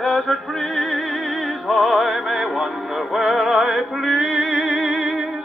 desert breeze, I may wander where I please,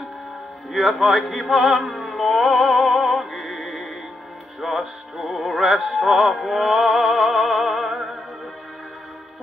yet I keep on longing just to rest a while.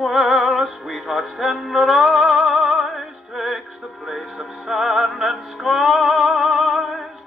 Where a sweetheart's tender eyes takes the place of sand and skies,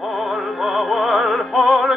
all the world forgotten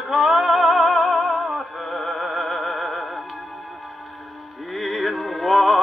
one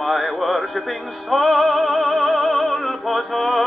my worshipping soul possesses.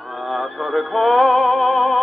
At her call,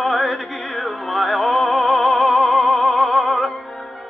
I'd give my all,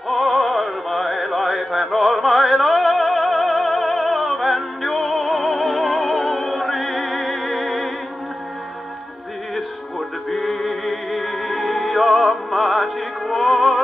all my life and all my love enduring. This would be a magic world